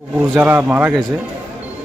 পুরুষ যারা মারা গেছে,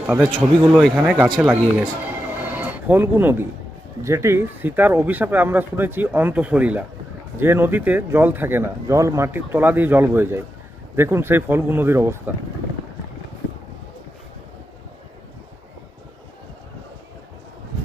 তাদের ছবিগুলো এখানে গাছে লাগিয়ে গেছে। ফল্গু নদী, যেটি সীতার অভিশাপে আমরা শুনেছি অন্তঃসলীলা, যে নদীতে জল থাকে না, জল মাটির তলা দিয়ে জল বয়ে যায়। দেখুন সেই ফলগু নদীর অবস্থা।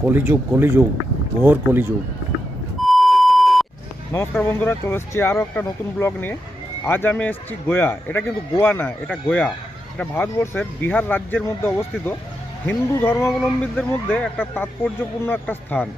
কলিযুগ কলিযুগ, ঘোর কলিযুগ। নমস্কার বন্ধুরা, চলে এসেছি আরও একটা নতুন ব্লগ নিয়ে। আজ আমি এসেছি গোয়া। এটা কিন্তু গোয়া না, এটা গোয়া। এটা ভারতবর্ষের বিহার রাজ্যের মধ্যে অবস্থিত। হিন্দু ধর্মাবলম্বীদের মধ্যে একটা তাৎপর্যপূর্ণ একটা স্থান।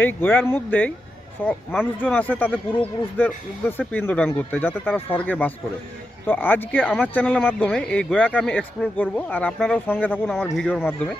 এই গোয়ার মধ্যেই সব মানুষজন আসে তাদের পূর্বপুরুষদের উদ্দেশ্যে পিণ্ডদান করতে, যাতে তারা স্বর্গে বাস করে। তো আজকে আমার চ্যানেলের মাধ্যমে এই গোয়াকে আমি এক্সপ্লোর করব, আর আপনারাও সঙ্গে থাকুন আমার ভিডিওর মাধ্যমে।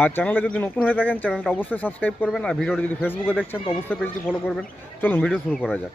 আর চ্যানেলে যদি নতুন হয়ে থাকেন চ্যানেলটা অবশ্যই সাবস্ক্রাইব করবেন, আর ভিডিওটা যদি ফেসবুকে দেখছেন, তো অবশ্যই পেজটি ফলো করবেন। চলুন ভিডিও শুরু করা যাক।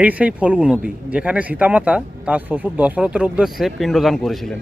এই সেই ফলগুনদী যেখানে সীতামাতা তার শ্বশুর দশরথের উদ্দেশ্যে পিণ্ডদান করেছিলেন।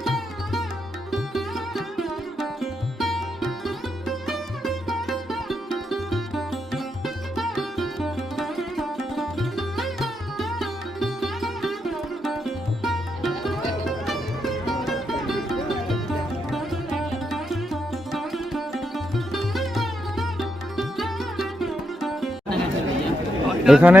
এখানে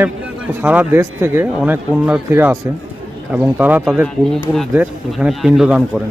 সারা দেশ থেকে অনেক পুণ্যার্থীরা আসেন এবং তারা তাদের পূর্বপুরুষদের এখানে পিণ্ডদান করেন।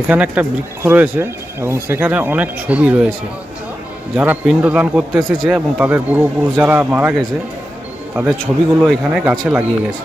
এখানে একটা বৃক্ষ রয়েছে এবং সেখানে অনেক ছবি রয়েছে। যারা পিণ্ডদান করতে এসেছে এবং তাদের পূর্বপুরুষ যারা মারা গেছে, তাদের ছবিগুলো এখানে গাছে লাগিয়ে গেছে।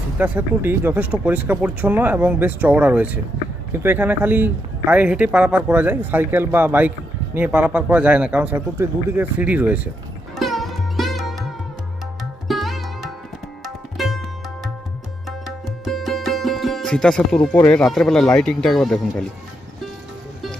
সীতা সেতুটি যথেষ্ট পরিষ্কার পরিচ্ছন্ন এবং বেশ চওড়া রয়েছে। কিন্তু এখানে খালি পায়ে হেঁটে পারাপার করা যায়, সাইকেল বা বাইক নিয়ে পারাপার করা যায় না, কারণ সেতুটির দুদিকে সিঁড়ি রয়েছে। সীতা সেতুর উপরে রাতের বেলা লাইটিংটা একবার দেখুন খালি।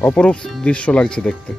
অপরূপ দৃশ্য লাগছে দেখতে।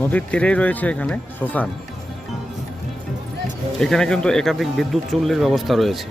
নদীর তীরেই রয়েছে এখানে শ্মশান। এখানে কিন্তু একাধিক বিদ্যুৎ চুল্লির ব্যবস্থা রয়েছে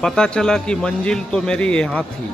पता चला कि मंजिल तो मेरी यहाँ थी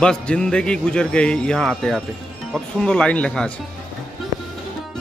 बस जिंदगी गुजर गई यहाँ आते आते কত সুন্দর লাইন লেখা আছে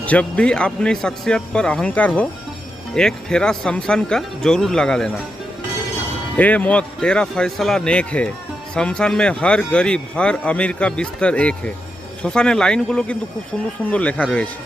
जब भी अपनी शख्सियत पर अहंकार हो एक फेरा शमशान का जरूर लगा लेना ए मौत तेरा फैसला नेक है শমশান में हर गरीब हर अमीर का बिस्तर एक है শ্মশানের লাইনগুলো কিন্তু খুব সুন্দর সুন্দর লেখা রয়েছে।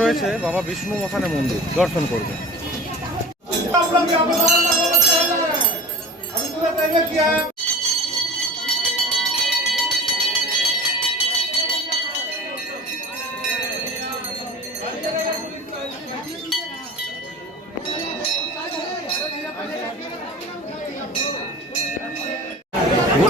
রয়েছে বাবা বিষ্ণু মশানের মন্দির, দর্শন করবে।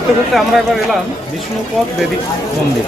ঘুরতে ঘুরতে আমরা এবার এলাম বিষ্ণুপদ বেদিক মন্দির।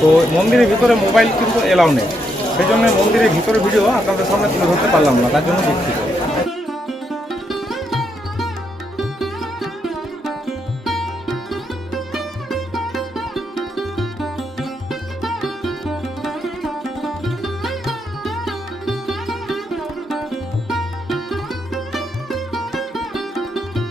তো মন্দিরের ভিতরে মোবাইল কিন্তু এলাও নেই। সেই জন্য মন্দিরের ভিতরে ভিডিও আপনাদের সামনে তুলে ধরতে পারলাম না, তার জন্য দুঃখিত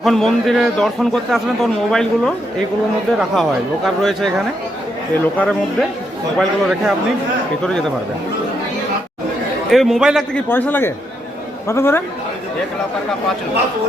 যখন মন্দিরে দর্শন করতে আসবেন তখন মোবাইলগুলো এইগুলোর মধ্যে রাখা হয়। লোকার রয়েছে এখানে। এই লোকারের মধ্যে মোবাইলগুলো রেখে আপনি ভেতরে যেতে পারবেন। এই মোবাইল রাখতে কি পয়সা লাগে? কত করে?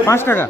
পাঁচ টাকা?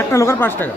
একটা লোকার পাঁচ টাকা।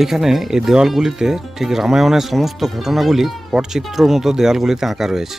এইখানে এই দেওয়ালগুলিতে ঠিক রামায়ণের সমস্ত ঘটনাগুলি পটচিত্র মতো দেওয়ালগুলিতে আঁকা রয়েছে।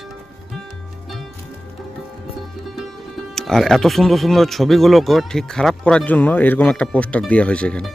আর এত সুন্দর সুন্দর ছবিগুলোকে ঠিক খারাপ করার জন্য এরকম একটা পোস্টার দেওয়া হয়েছে এখানে।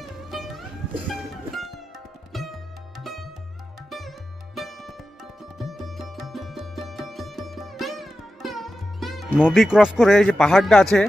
নদী ক্রস করে এই যে পাহাড়টা আছে,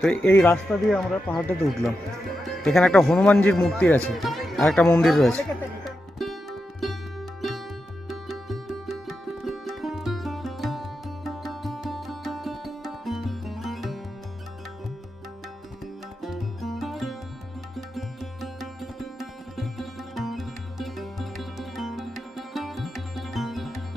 তো এই রাস্তা দিয়ে আমরা পাহাড়টাতে উঠলাম। এখানে একটা হনুমানজির মূর্তি আছে আর একটা মন্দির রয়েছে।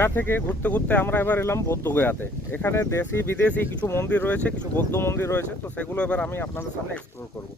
গয়া থেকে ঘুরতে ঘুরতে আমরা এবার এলাম বৌদ্ধ গয়াতে। এখানে দেশি, বিদেশি কিছু মন্দির রয়েছে, কিছু বৌদ্ধ মন্দির রয়েছে, তো সেগুলো এবার আমি আপনাদের সামনে এক্সপ্লোর করব।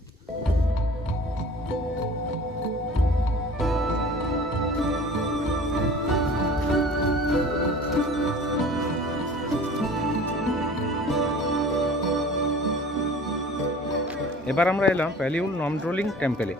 এবার আমরা এলাম প্যালিউল নমড্রোলিং টেম্পেলে।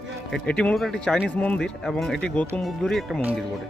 এটি মূলত একটি চাইনিজ মন্দির এবং এটি গৌতম বুদ্ধরই একটা মন্দির বটে।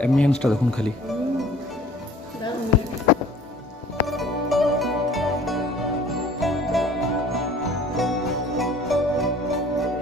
অ্যাম্বিয়েন্সটা দেখুন খালি।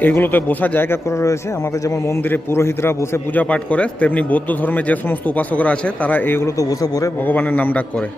এগুলোতে বসার জায়গা করে রয়েছে। আমাদের যেমন মন্দিরে পুরোহিতরা বসে পূজা পাঠ করে, তেমনি বৌদ্ধ ধর্মে যে সমস্ত উপাসকরা আছে, তারা এইগুলোতে বসে পড়ে ভগবানের নাম ডাক করে।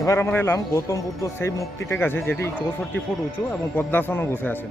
এবার আমরা এলাম গৌতম বুদ্ধ সেই মূর্তিটার কাছে, যেটি চৌষট্টি ফুট উঁচু এবং পদ্মাসনও বসে আছেন।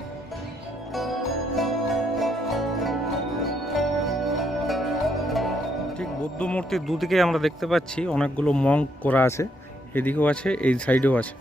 ঠিক বৌদ্ধ মূর্তির দুদিকে আমরা দেখতে পাচ্ছি, অনেকগুলো মঙ্ক করা আছে, এদিকেও আছে, এই সাইডেও আছে।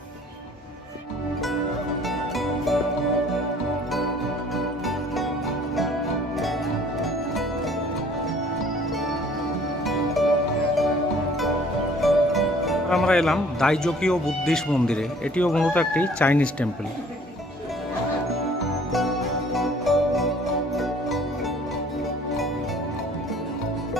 আমরা এলাম দাইজকীয় বুদ্ধিস্ট মন্দিরে, এটিও মূলত একটি চাইনিজ টেম্পল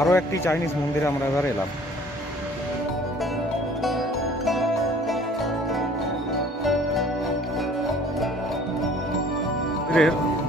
আরও একটি চাইনিজ মন্দিরে আমরা এবার এলাম।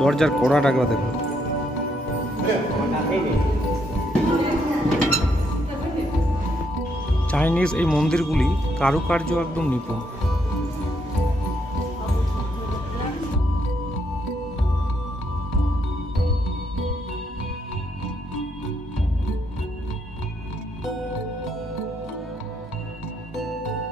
দরজার কড়াটা একবার দেখুন। চাইনিজ এই মন্দিরগুলি কারুকার্য একদম নিপুণ।